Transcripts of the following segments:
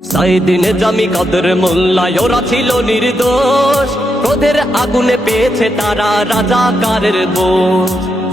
সাইদিনে জামি কাদের মোল্লা ওরা ছিল নির্দোষ। ক্রোধের আগুনে পেয়েছে তারা রাজাকারের বোঝ।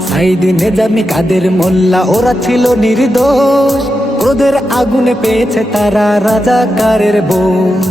সাইদিন জামি কাদের মোল্লা ওরা ছিল নির্দোষ। ক্রোধের আগুনে পেয়েছে তারা রাজাকারের বোঝ।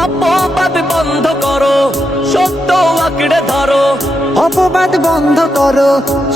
অপবাদ বন্ধ করো সত্য অপবাদ বন্ধ করো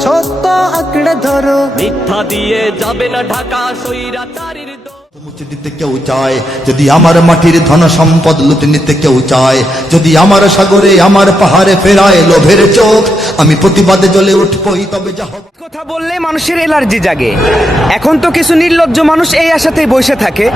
সত্য আঁকড়ে ধরো। মিথ্যা দিয়ে যাবে না ঢাকা সৈরাচারীর মুছে দিতে কেউ চায় যদি আমার মাটির ধন সম্পদ লুটে নিতে কেউ চায় যদি আমার সাগরে আমার পাহাড়ে ফেরায় লোভের চোখ আমি প্রতিবাদে জ্বলে উঠবই তবে যা কথা বললে মানুষের এলার্জি জাগে। এখন তো কিছু নির্লজ্জ মানুষ এই আশাতেই বসে থাকে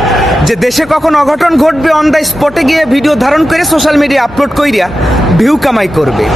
যে দেশে কখন অঘটন ঘটবে অন দ্য স্পটে গিয়ে ভিডিও ধারণ করে সোশ্যাল মিডিয়া আপলোড কইরা ভিউ কামাই করবে।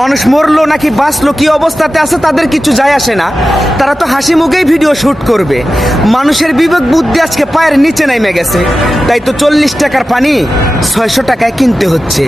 মানুষ মরলো নাকি বাঁচলো, কি অবস্থাতে আছে তাদের কিছু যায় আসে না। তারা তো হাসি মুখেই ভিডিও শ্যুট করবে। মানুষের বিবেক বুদ্ধি আজকে পায়ের নিচে নেমে গেছে। তাই তো চল্লিশ টাকার পানি ছয়শো টাকায় কিনতে হচ্ছে।